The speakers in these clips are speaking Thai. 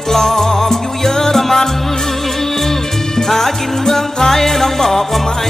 กหลอกอยู่เยอรมัน หากินเมืองไทยน้องบอกว่าไม่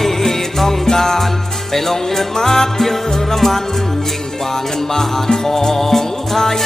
ต้องการ ไปลงเงินมากเยอรมัน ยิ่งกว่าเงินบาทของไทย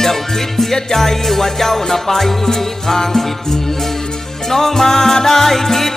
เจ้าคิดเสียใจว่าเจ้าน่ะไปทางผิด น้องมาได้คิด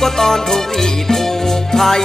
ก็ตอนถูกอีถูกไทย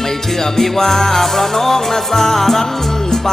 ไม่เชื่อพี่ว่าเพราะน้องน่ะสารัน ไป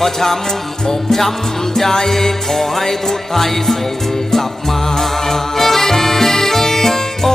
ก็ช้ำอกช้ำใจ ขอให้ทุกไทยส่งกลับมา โอ้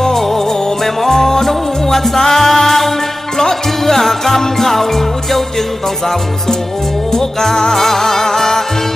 แม่หมอนวดสาว เพราะเชื่อคำเขาเจ้าจึงต้องเศร้าโศกา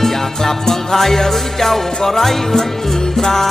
อยากกลับเมืองไทยหรือเจ้าก็ไร้เงินตรา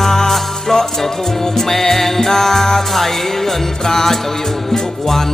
เพราะเจ้าถูกแมงดาไทยเงินตราเจ้าอยู่ทุกวัน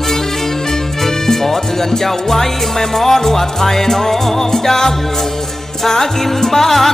เตือนเจ้าไว้ แม่หมอนวดไทยน้องเจ้าหากินบ้าน